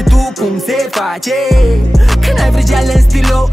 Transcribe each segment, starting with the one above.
zice tu cum se face. Când ai vrăgeală în stilo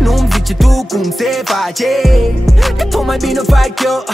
Nu-mi zice tu cum se face. Că tot mai bine o fac eu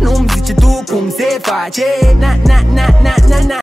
Nu-mi zice tu cum se face. Na, na, na, na, na, na.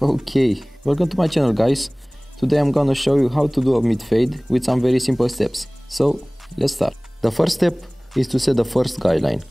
Okay, welcome to my channel guys. Today I'm gonna show you how to do a mid fade with some very simple steps. So let's start. The first step is to set the first guideline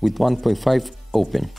with 1.5 open.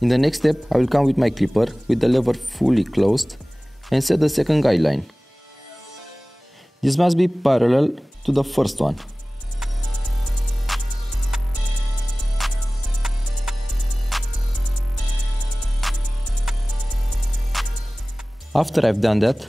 In the next step, I will come with my clipper with the lever fully closed and set the second guideline. This must be parallel to the first one. After I've done that,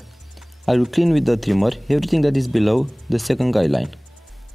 I will clean with the trimmer everything that is below the second guideline.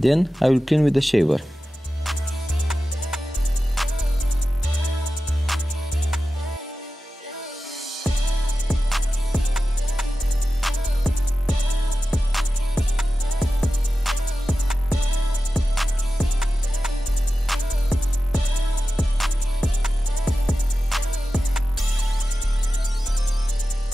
Then I will clean with the shaver.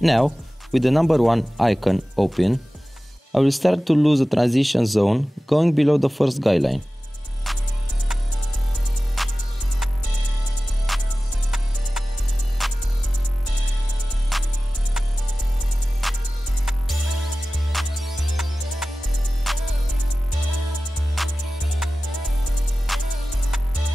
Now, with the number 1 icon open, I will start to lose the transition zone going below the first guideline.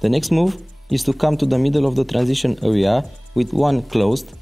The next move is to come to the middle of the transition area with one closed,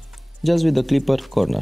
just with the clipper corner.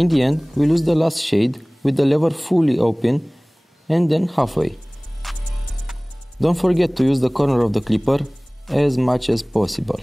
In the end, we lose the last shade with the lever fully open and then halfway. Don't forget to use the corner of the clipper as much as possible.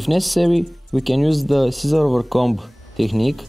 If necessary, we can use the scissor over comb technique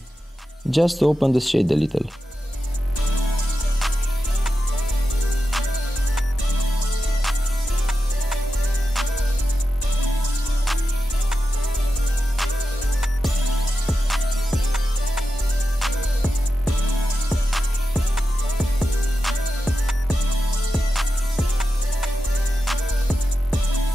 just to open the shade a little.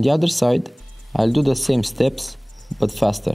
On the other side, I'll do the same steps, but faster.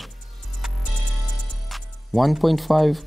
1.5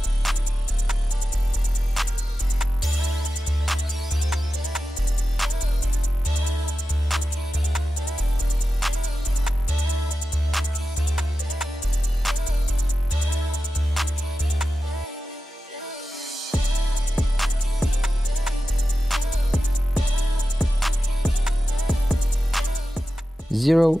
zero.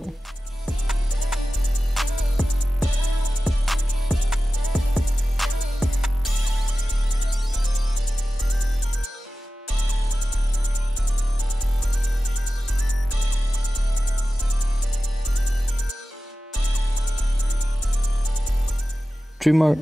Trimmer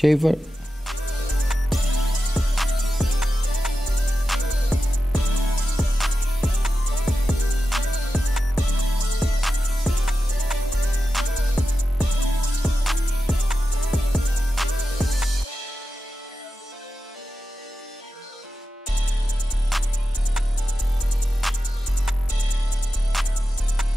shaver.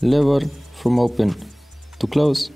Lever from open to close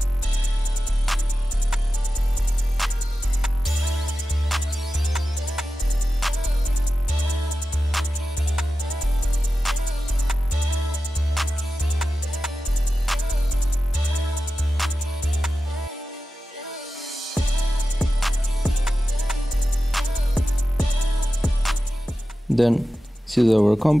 then scissor over comb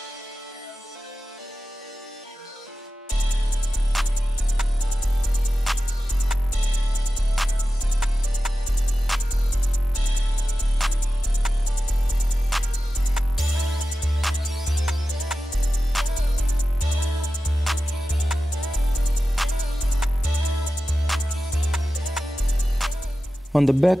On the back,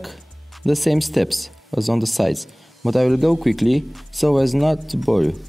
the same steps as on the sides, but I will go quickly so as not to bore you.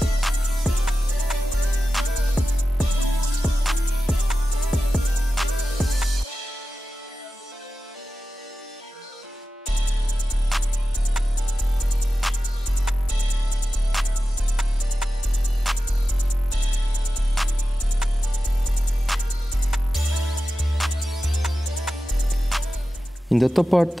In the top part,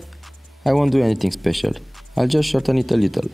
I won't do anything special. I'll just shorten it a little.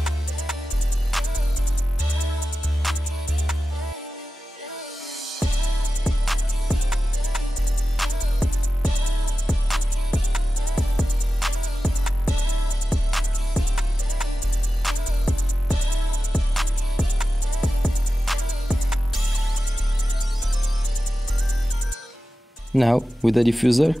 Now, with the diffuser,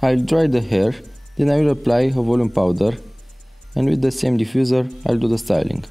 I'll dry the hair, then I will apply a volume powder, and with the same diffuser, I'll do the styling.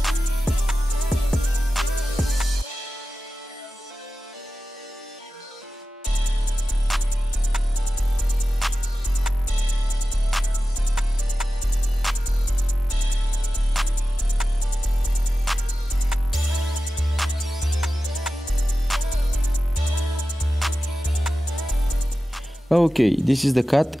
Okay, this is the cut.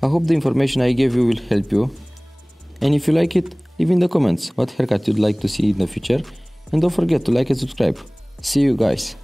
I hope the information I gave you will help you. And if you like it, leave in the comments what haircut you'd like to see in the future. And don't forget to like and subscribe. See you guys.